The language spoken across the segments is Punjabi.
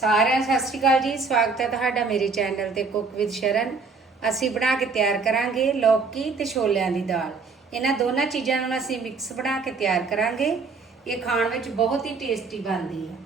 ਸਾਰਿਆਂ ਸਤਿ ਸ਼੍ਰੀ ਅਕਾਲ ਜੀ। ਸਵਾਗਤ ਹੈ ਤੁਹਾਡਾ ਮੇਰੇ ਚੈਨਲ ਤੇ ਕੁੱਕ ਵਿਦ ਸ਼ਰਨ। ਅਸੀਂ ਬਣਾ ਕੇ ਤਿਆਰ ਕਰਾਂਗੇ ਲੌਕੀ ਤੇ ਛੋਲਿਆਂ ਦੀ ਦਾਲ। ਇਹਨਾਂ ਦੋਨਾਂ ਚੀਜ਼ਾਂ ਨੂੰ ਅਸੀਂ ਮਿਕਸ ਬਣਾ ਕੇ ਤਿਆਰ ਕਰਾਂਗੇ। ਇਹ ਖਾਣ ਵਿੱਚ ਬਹੁਤ ਹੀ ਟੇਸਟੀ ਬਣਦੀ ਹੈ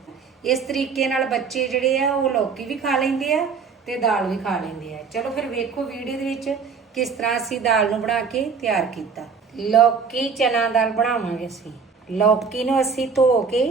ਇਸ ਤਰੀਕੇ ਨਾਲ ਬੱਚੇ ਜਿਹੜੇ ਆ, ਉਹ ਲੌਕੀ ਵੀ ਖਾ ਲੈਂਦੇ ਆ ਤੇ ਦਾਲ ਵੀ ਖਾ ਲੈਂਦੇ ਆ। ਚਲੋ ਫਿਰ ਵੇਖੋ ਵੀਡੀਓ ਦੇ ਵਿੱਚ ਕਿਸ ਤਰ੍ਹਾਂ ਅਸੀਂ ਦਾਲ ਨੂੰ ਬਣਾ ਕੇ ਤਿਆਰ ਕੀਤਾ। ਲੌਕੀ ਚਨਾ ਦਾਲ ਬਣਾਵਾਂਗੇ ਅਸੀਂ। ਲੌਕੀ ਨੂੰ ਅਸੀਂ ਧੋ ਕੇ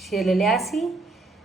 ਛਿੱਲ ਲਿਆ ਸੀ।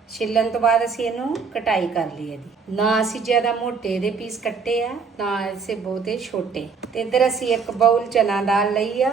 ਛਿੱਲਣ ਤੋਂ ਬਾਅਦ ਅਸੀਂ ਇਹਨੂੰ ਕਟਾਈ ਕਰ ਲਈ ਇਹਦੀ। ਨਾ ਅਸੀਂ ਜ਼ਿਆਦਾ ਮੋਟੇ ਦੇ ਪੀਸ ਕੱਟੇ ਆ, ਨਾ ਇਸੇ ਬਹੁਤੇ ਛੋਟੇ। ਤੇ ਇੱਧਰ ਅਸੀਂ ਇੱਕ ਬਾਉਲ ਚਨਾ ਦਾਲ ਲਈ ਆ।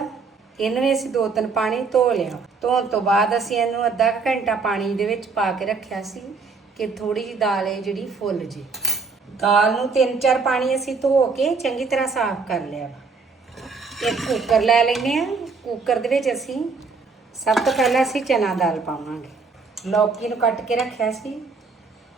ਇਹਨੂੰ ਵੀ ਅਸੀਂ ਦੋ ਤਿੰਨ ਪਾਣੀ ਧੋ ਲਿਆ। ਧੋਣ ਤੋਂ ਬਾਅਦ ਅਸੀਂ ਇਹਨੂੰ ਅੱਧਾ ਕੁ ਘੰਟਾ ਪਾਣੀ ਦੇ ਵਿੱਚ ਪਾ ਕੇ ਰੱਖਿਆ ਸੀ ਕਿ ਥੋੜੀ ਜਿਹੀ ਦਾਲ ਹੈ ਜਿਹੜੀ ਫੁੱਲ ਜੇ। ਦਾਲ ਨੂੰ ਤਿੰਨ ਚਾਰ ਪਾਣੀ ਅਸੀਂ ਧੋ ਕੇ ਚੰਗੀ ਤਰ੍ਹਾਂ ਸਾਫ਼ ਕਰ ਲਿਆ ਵਾ। ਇੱਕ ਕੁੱਕਰ ਲੈ ਲੈਨੇ ਆ। ਕੁੱਕਰ ਦੇ ਵਿੱਚ ਅਸੀਂ ਸਭ ਤੋਂ ਪਹਿਲਾਂ ਅਸੀਂ ਚਨਾ ਦਾਲ ਪਾਵਾਂਗੇ। ਲੌਕੀ ਨੂੰ ਕੱਟ ਕੇ ਰੱਖਿਆ ਸੀ।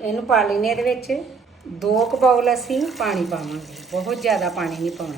ਇਹਨੂੰ ਪਾ ਲੈਨੇ ਇਹਦੇ ਵਿੱਚ। ਦੋ ਕੁ ਬਾਉਲ ਅਸੀਂ ਪਾਣੀ ਪਾਵਾਂਗੇ। ਬਹੁਤ ਜ਼ਿਆਦਾ ਪਾਣੀ ਨਹੀਂ ਪਾਉਣਾ।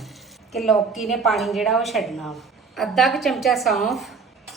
ਕਿ ਲੌਕੀ ਨੇ ਪਾਣੀ ਜਿਹੜਾ ਉਹ ਛੱਡਣਾ ਵਾ। ਅੱਧਾ ਕੁ ਚਮਚਾ ਸੌਂਫ।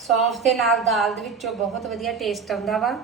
ਸੌਂਫ ਦੇ ਨਾਲ ਦਾਲ ਦੇ ਵਿੱਚੋਂ ਬਹੁਤ ਵਧੀਆ ਟੇਸਟ ਆਉਂਦਾ ਵਾ।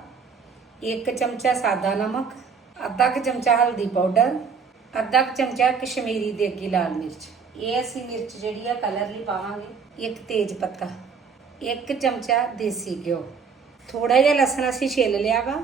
ਇੱਕ ਚਮਚਾ ਸਾਦਾ ਨਮਕ। ਅੱਧਾ ਕੁ ਚਮਚਾ ਹਲਦੀ ਪਾਊਡਰ ਅੱਧਾ ਕੁ ਚਮਚਾ ਕਸ਼ਮੀਰੀ ਦੇਗੀ ਲਾਲ ਮਿਰਚ। ਇਹ ਅਸੀਂ ਮਿਰਚ ਜਿਹੜੀ ਆ ਕਲਰ ਲਈ ਪਾਵਾਂਗੇ। ਇੱਕ ਤੇਜ ਪੱਤਾ। ਇੱਕ ਚਮਚਾ ਦੇਸੀ ਘਿਓ। ਥੋੜਾ ਜਿਹਾ ਲਸਣ ਅਸੀਂ ਛਿੱਲ ਲਿਆ ਵਾ,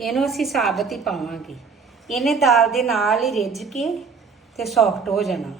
ਇਹਨੂੰ ਅਸੀਂ ਸਾਬਤ ਹੀ ਪਾਵਾਂਗੇ। ਇਹਨੇ ਦਾਲ ਦੇ ਨਾਲ ਹੀ ਰਿੱਝ ਕੇ ਤੇ ਸੌਫਟ ਹੋ ਜਾਣਾ।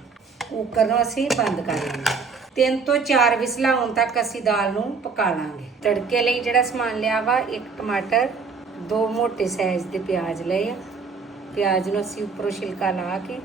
ਕੁੱਕਰ ਨੂੰ ਅਸੀਂ ਬੰਦ ਕਰ ਦੇਣਾ। ਤਿੰਨ ਤੋਂ ਚਾਰ ਵਿਸਲਾਂ ਹੋਣ ਤੱਕ ਅਸੀਂ ਦਾਲ ਨੂੰ ਪਕਾ ਲਾਂਗੇ। ਤੜਕੇ ਲਈ ਜਿਹੜਾ ਸਮਾਨ ਲਿਆ ਵਾ, ਇੱਕ ਟਮਾਟਰ, ਦੋ ਮੋਟੇ ਸਾਈਜ਼ ਦੇ ਪਿਆਜ਼ ਲਏ ਆ। ਪਿਆਜ਼ ਨੂੰ ਅਸੀਂ ਉੱਪਰੋਂ ਛਿਲਕਾ ਲਾ ਕੇ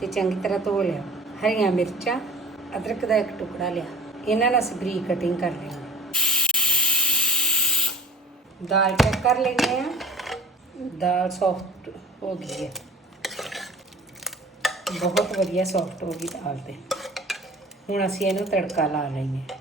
ਤੇ ਚੰਗੀ ਤਰ੍ਹਾਂ ਧੋ ਲਿਆ। ਹਰੀਆਂ ਮਿਰਚਾਂ, ਅਦਰਕ ਦਾ ਇੱਕ ਟੁਕੜਾ ਲਿਆ। ਇਹਨਾਂ ਨੂੰ ਅਸੀਂ ਬਰੀਕ ਕਟਿੰਗ ਕਰ ਲੈਣੀ ਦਾਲ ਚੈੱਕ ਕਰ ਲੈਂਦੇ ਆ ਦਾਲ ਸੌਫਟ ਹੋ ਗਈ ਹੈ। ਬਹੁਤ ਵਧੀਆ ਸੌਫਟ ਹੋ ਗਈ ਦਾਲ ਤੇ। ਹੁਣ ਅਸੀਂ ਇਹਨੂੰ ਤੜਕਾ ਲਾ ਲੈਂਦੇ ਹਾਂ।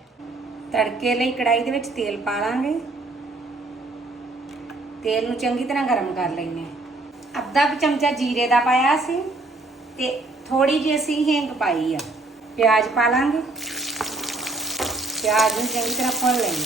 ਤੜਕੇ ਲਈ ਕੜਾਈ ਦੇ ਵਿੱਚ ਤੇਲ ਪਾ ਲਾਂਗੇ। ਤੇਲ ਨੂੰ ਚੰਗੀ ਤਰ੍ਹਾਂ ਗਰਮ ਕਰ ਲੈਂਦੇ ਹਾਂ। ਅੱਧਾ ਚਮਚਾ ਜੀਰੇ ਦਾ ਪਾਇਆ ਸੀ ਤੇ ਥੋੜੀ ਜਿਹੀ ਅਸੀਂ ਹਿੰਗ ਪਾਈ ਆ। ਪਿਆਜ਼ ਪਾ ਲਾਂਗੇ। ਪਿਆਜ਼ ਨੂੰ ਚੰਗੀ ਤਰ੍ਹਾਂ ਭੁੰਨ ਲੈਂਦੇ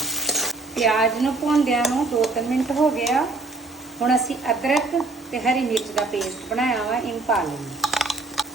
ਪਿਆਜ਼ ਨੂੰ ਭੁੰਨਦਿਆਂ ਨੂੰ 2-3 ਮਿੰਟ ਹੋ ਗਿਆ। ਹੁਣ ਅਸੀਂ ਅਦਰਕ ਤੇ ਹਰੀ ਮਿਰਚ ਦਾ ਪੇਸਟ ਬਣਾਇਆ ਵਾ, ਇਹਨੂੰ ਪਾ ਲੈਂਦੇ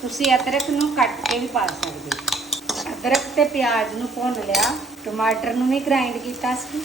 ਤੁਸੀਂ ਅਦਰਕ ਨੂੰ ਕੱਟ ਕੇ ਵੀ ਪਾ ਸਕਦੇ ਹੋ। ਅਦਰਕ ਤੇ ਪਿਆਜ਼ ਨੂੰ ਭੁੰਨ ਲਿਆ, ਟਮਾਟਰ ਨੂੰ ਵੀ ਗ੍ਰਾਈਂਡ ਕੀਤਾ ਸੀ।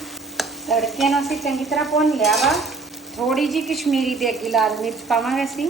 ਤੜਕੇ ਨੂੰ ਅਸੀਂ ਚੰਗੀ ਤਰ੍ਹਾਂ ਭੁੰਨ ਲਿਆ ਵਾ। ਥੋੜੀ ਜੀ ਕਸ਼ਮੀਰੀ ਦੇਗੀ ਲਾਲ ਮਿਰਚ ਪਾਵਾਂਗੇ ਅਸੀਂ।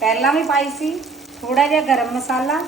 ਪਹਿਲਾਂ ਵੀ ਪਾਈ ਸੀ ਥੋੜਾ ਜਿਹਾ ਗਰਮ ਮਸਾਲਾ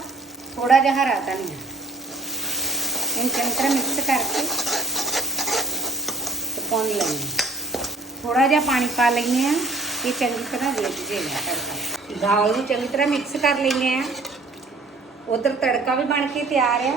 ਥੋੜਾ ਜਿਹਾ ਹਰਾ ਧਨੀਆ। ਇਹਨੂੰ ਚੰਗੀ ਤਰ੍ਹਾਂ ਮਿਕਸ ਕਰਕੇ ਭੁੰਨ ਲੈਂਦੇ ਥੋੜਾ ਜਿਹਾ ਪਾਣੀ ਪਾ ਲੈਂਦੇ ਆ ਇਹ ਚੰਗੀ ਤਰ੍ਹਾਂ ਰਿੱਝ ਜਾਏਗਾ ਤੜਕਾ ਦਾਲ ਨੂੰ ਚੰਗੀ ਤਰ੍ਹਾਂ ਮਿਕਸ ਕਰ ਲੈਂਦੇ ਆ ਉਧਰ ਤੜਕਾ ਵੀ ਬਣ ਕੇ ਤਿਆਰ ਆ।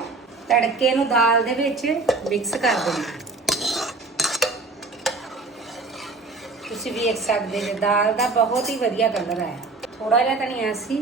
ਤੜਕੇ ਨੂੰ ਦਾਲ ਦੇ ਵਿੱਚ ਮਿਕਸ ਕਰ ਦੇਣਾ ਤੁਸੀਂ ਵੇਖ ਸਕਦੇ ਜੇ ਦਾਲ ਦਾ ਬਹੁਤ ਹੀ ਵਧੀਆ ਕਲਰ ਆਇਆ। ਥੋੜਾ ਜਿਹਾ ਧਨੀਆ ਅਸੀਂ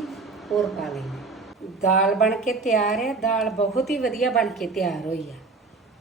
ਹੋਰ ਪਾ ਲੈਂਦੇ ਦਾਲ ਬਣ ਕੇ ਤਿਆਰ ਹੈ ਦਾਲ ਬਹੁਤ ਹੀ ਵਧੀਆ ਬਣ ਕੇ ਤਿਆਰ ਹੋਈ ਆ।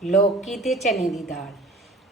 ਲੋਕੀ ਤੇ ਚਨੇ ਦੀ ਦਾਲ।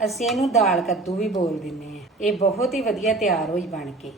ਅਸੀਂ ਇਹਨੂੰ ਦਾਲ ਕੱਦੂ ਵੀ ਬੋਲ ਦਿੰਨੇ ਆ ਇਹ ਬਹੁਤ ਹੀ ਵਧੀਆ ਤਿਆਰ ਹੋਈ ਬਣ ਕੇ।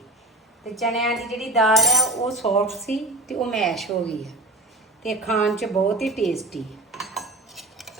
ਤੇ ਚਣਿਆਂ ਦੀ ਜਿਹੜੀ ਦਾਲ ਹੈ, ਉਹ ਸੌਫਟ ਸੀ ਤੇ ਉਹ ਮੈਸ਼ ਹੋ ਗਈ ਆ। ਤੇ ਖਾਣ 'ਚ ਬਹੁਤ ਹੀ ਟੇਸਟੀ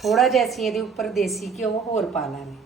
ਥੋੜਾ ਜਿਹਾ ਅਸੀਂ ਇਹਦੇ ਉੱਪਰ ਦੇਸੀ ਘਿਓ ਹੋਰ ਪਾ ਲਾਂਗੇ।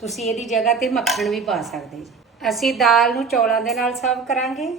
ਤੁਸੀਂ ਇਹਦੀ ਜਗ੍ਹਾ ਤੇ ਮੱਖਣ ਵੀ ਪਾ ਸਕਦੇ ਜੀ। ਅਸੀਂ ਦਾਲ ਨੂੰ ਚੌਲਾਂ ਦੇ ਨਾਲ ਸਰਵ ਕਰਾਂਗੇ।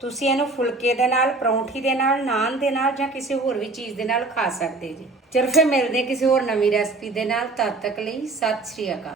ਤੁਸੀਂ ਇਹਨੂੰ ਫੁਲਕੇ ਦੇ ਨਾਲ, ਪਰੌਂਠੀ ਦੇ ਨਾਲ, ਨਾਨ ਦੇ ਨਾਲ ਜਾਂ ਕਿਸੇ ਹੋਰ ਵੀ ਚੀਜ਼ ਦੇ ਨਾਲ ਖਾ ਸਕਦੇ ਜੀ। ਚਲੋ ਫਿਰ ਮਿਲਦੇ ਕਿਸੇ ਹੋਰ ਨਵੀਂ ਰੈਸਪੀ ਦੇ ਨਾਲ। ਤਦ ਤੱਕ ਲਈ ਸਤਿ ਸ਼੍ਰੀ ਅਕਾਲ।